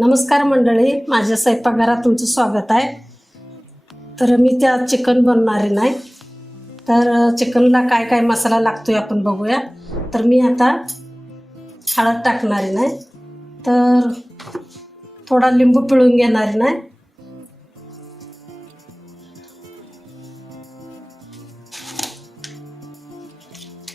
नमस्कार मंडळी माझ्या स्वयंपाकघरात तुमचं स्वागत आहे. तर मी त्या चिकन बनणारे नाही. तर चिकनला काय काय मसाला लागतो आहे आपण बघूया. तर मी आता हळद टाकणारी नाही. तर थोडा लिंबू पिळून घेणारी नाही.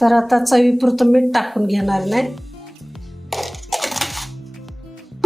तर आता चवीपुरतं मीठ टाकून घेणार नाही.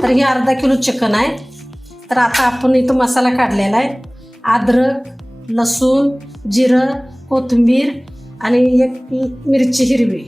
तर हे अर्धा किलो चिकन आहे. तर आता आपण इथं मसाला काढलेला आहे. अद्रक लसूण जिरं कोथिंबीर आणि एक मिरची हिरवी.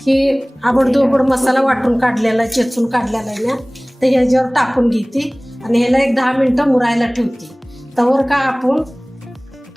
ही आबडधोबड मसाला वाटून काढलेला आहे चेचून काढलेला आहे ना. तर ह्याच्यावर टाकून घेते आणि ह्याला एक दहा मिनटं मुरायला ठेवते. तवर का आपण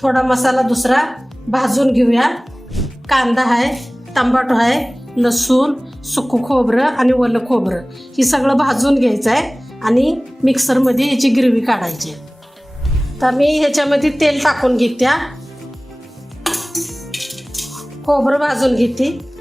थोडा मसाला दुसरा भाजून घेऊया. कांदा आहे टमाटो आहे लसूण सुकं खोबरं आणि वलं खोबरं ही सगळं भाजून घ्यायचं आहे आणि मिक्सरमध्ये याची ग्रेव्ही काढायची आहे. तर मी ह्याच्यामध्ये तेल टाकून घेत्या. खोबरं भाजून घेते.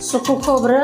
सुकं खोबरं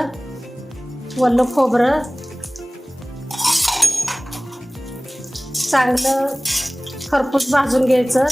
वल्लं खोबरं. चांगलं खरपूस भाजून घ्यायचं.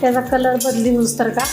त्याचा कलर बदली होऊस तर का?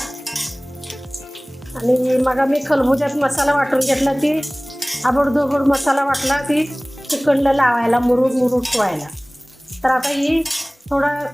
आणि मग मी खलबुजात मसाला वाटून घेतला ती आबडधोबड मसाला वाटला ती चिकनला लावायला मुरूड मुरूड ठेवायला. तर आता ही थोडा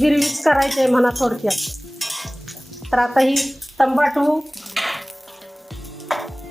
गिरवीच करायचं आहे म्हणा थोडक्यात. तर आता ही तंबाटू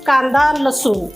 कांदा लसूण.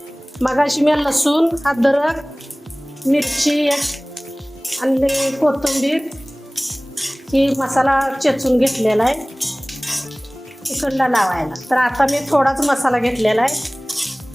मगाशी मी लसूण अद्रक मिरची आणि कोथिंबीर ही मसाला चेचून घेतलेला आहे. चिकनला लावायला. तर आता मी थोडाच मसाला घेतलेला आहे.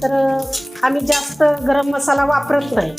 तर आम्ही जास्त गरम मसाला वापरत नाही.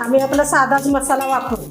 आम्ही आपला साधाच मसाला वापरू.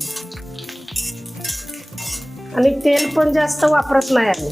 आणि तेल पण जास्त वापरत नाही आम्ही.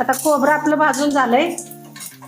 आता खोबरं आपलं भाजून झालंय.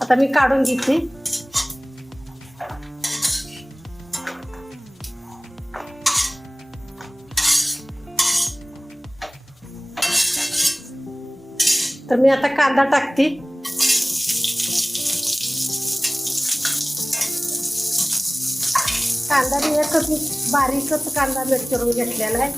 आता मी काढून घेते. तर मी आता कांदा टाकते. कांदा मी एकच बारीकच कांदा मिरची करून घेतलेला आहे.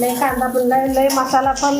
लय कांदा बनलाय लय मसाला पण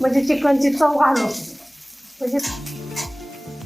म्हणजे चिकनची चव घालवते म्हणजे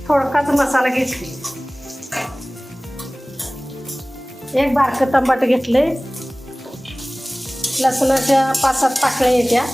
थोडकाच मसाला घेतली. एक बारकं टमाट घेतले लसणाच्या पाच सात पाकळ्या येत्या.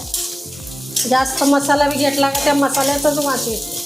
जास्त मसाला बी घेतला का त्या मसाल्याचाच वास येतो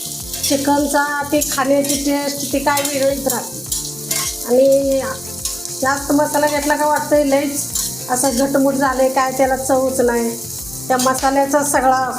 चिकनचा ती खाण्याची टेस्ट ती काय वेगळीच राहते आणि जास्त मसाला घेतला का वाटतं लईच असं घटमुट झालं काय त्याला चवच नाही. त्या मसाल्याचा सगळा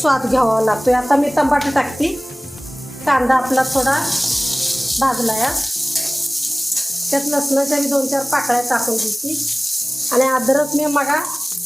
स्वाद घ्यावा लागतो आता मी तंबाट टाकते. कांदा आपला थोडा भाजला या. त्यात लसणाच्या बी दोन चार पाकळ्या टाकून देते. आणि अद्रक मी मगा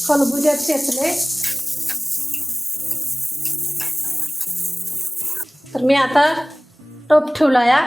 खलबुज्यात शेचले तर मी आता टोप ठेवला या.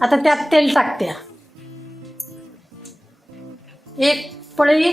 आता त्यात तेल टाकत्या एक पळी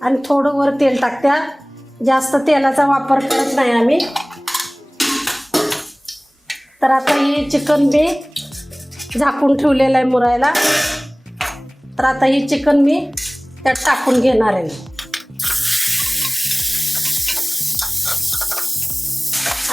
आणि थोडं वर तेल टाकत्या जास्त तेलाचा वापर करत नाही आम्ही. तर आता ही चिकन मी झाकून ठेवलेलं आहे मुरायला. तर आता ही चिकन मी त्यात टाकून घेणार आहे.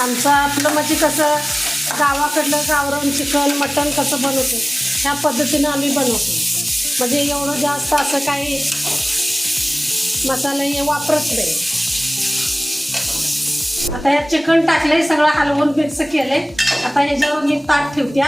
आमचं आपलं म्हणजे कसं गावाकडलं गावरान चिकन मटण कसं बनवतो ह्या पद्धतीनं आम्ही बनवतो. म्हणजे एवढं जास्त असं काही मसाले हे वापरत नाही. आता ह्यात चिकन टाकले सगळं हलवून मिक्स केले आता ह्याच्यावर मी ताट ठेवत्या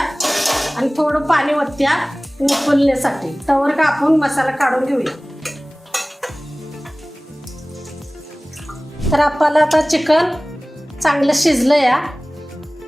आणि थोडं पाणी ओतत्या उकलण्यासाठी तवर कापून मसाला काढून घेऊया. तर आपल्याला आता चिकन चांगलं शिजलं या.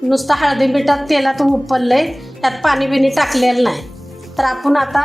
नुसतं हळदी मिठात तेलात उपललंय. त्यात पाणी बिणी टाकलेलं नाही. तर आपण आता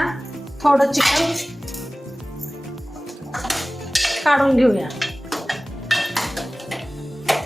थोडं चिकन काढून घेऊया.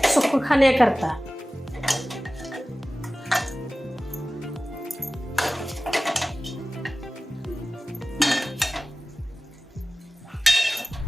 सुकं खाण्याकरता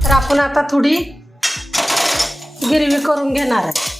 तर आपण आता थोडी गिरवी करून घेणार आहे.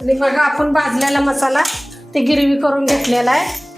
आणि मग आपण भाजलेला मसाला ते गिरवी करून घेतलेला आहे.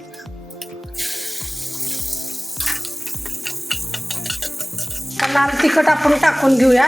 लाल तिखट आपण टाकून घेऊया.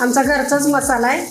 आमचा घरचाच मसाला आहे.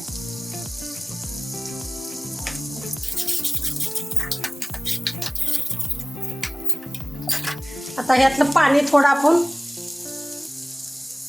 आता ह्यातलं पाणी थोडं आपण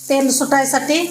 तेल सुटायसाठी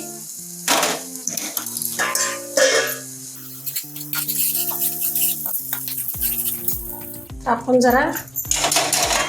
आपण जरा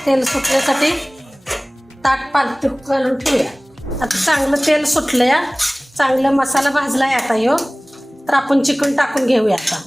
तेल सुटण्यासाठी ताट पालती घालून ठेवूया. आता चांगलं तेल सुटलं या चांगलं मसाला भाजला आहे आता यो तर आपण चिकन टाकून घेऊया आता.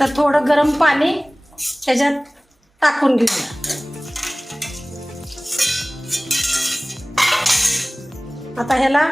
तर थोडं गरम पाणी त्याच्यात टाकून घेऊया. आता ह्याला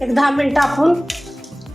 एक दहा मिनटं आपण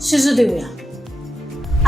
शिजू देऊया.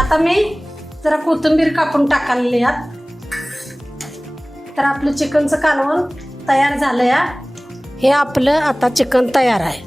आता मी जरा कोथिंबीर कापून टाकालेली यात. तर आपलं चिकनचं कालवण तयार झालं या. हे आपलं आता चिकन तयार आहे.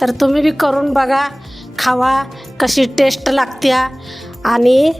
तर तुम्ही बी करून बघा खावा कशी टेस्ट लागत्या आणि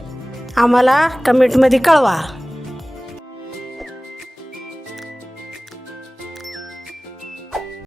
आम्हाला कमेंटमध्ये कळवा.